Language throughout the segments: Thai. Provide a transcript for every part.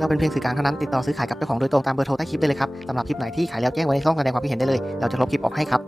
เราเป็นเพียงสื่อกลางเท่านั้นติดต่อซื้อขายกับเจ้าของโดยตรงตามเบอร์โทรใต้คลิปได้เลยครับสำหรับคลิปไหนที่ขายแล้วแจ้งไว้ในช่องแสดงความคิดเห็นได้เลย เราจะลบคลิปออกให้ครับ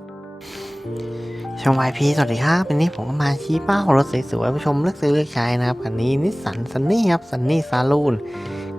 ชมวายพีสวัสดีครับวันนี้ผมก็มาชี้เป้ารถสวยๆผู้ชมเลือกซื้อเลือกใช้นะครับคันนี้นิสสันซันนี่ครับซันนี่ซาลูน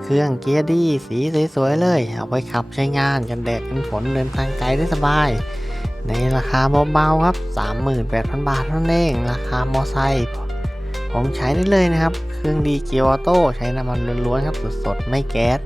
เครื่องเกียร์ดีสีสวยๆเลย เอาไว้ขับใช้งานกันแดดกันฝนเดินทางไกลได้สบาย ในราคาเบาๆครับ 38,000 บาทเท่านั้นเอง ราคามอไซค์ ผมใช้ได้เลยนะครับ เครื่องดีเกียร์ออโต้ใช้น้ำมันล้วนๆครับสดๆไม่แก๊ส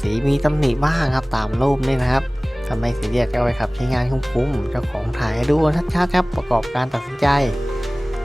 สีมีตำหนิบ้างครับตามรูปนี่นะครับทำไมสีเรียกเอาไว้ขับใช้งานคุ้มๆเจ้าของถ่ายดูชัดๆครับประกอบการตัดสินใจ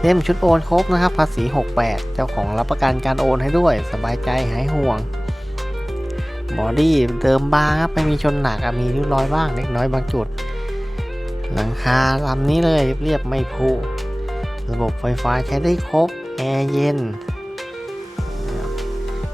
เล่มชุดโอนครบนะครับ ภาษี 68 เจ้าของรับประกันการโอนให้ด้วย สบายใจหายห่วงบอดี้เดิมบางครับไม่มีชนหนักมีริ้วรอยบ้างเล็กน้อยบางจุด หลังคาลำนี้เลยเรียบๆไม่พุระบบไฟฟ้าใช้ได้ครบ แอร์เย็น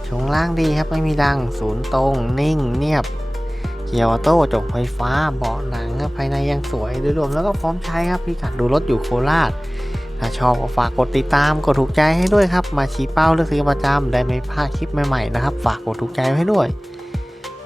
ช่วงล่างดีครับไม่มีดัง ศูนย์ตรง นิ่งเนียบ เกียร์ออโต้จกไฟฟ้า เบาะหนังภายในยังสวยโดยรวมแล้วก็พร้อมใช้ครับพี่กัดดูรถอยู่โคราชถ้าชอบก็ฝากกดติดตาม กดถูกใจให้ด้วยครับ มาชี้เป้าเลือกซื้อประจำได้ไม่พลาดคลิปใหม่ๆนะครับ ฝากกดถูกใจให้ด้วย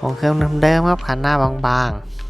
ของเครื่องเดิมๆครับคันหน้าบางๆ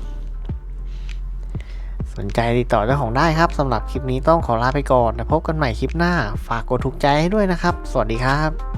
สนใจติดต่อเจ้าของได้ครับสำหรับคลิปนี้ต้องขอลาไปก่อนนะพบกันใหม่คลิปหน้า ฝากกดถูกใจให้ด้วยนะครับ สวัสดีครับ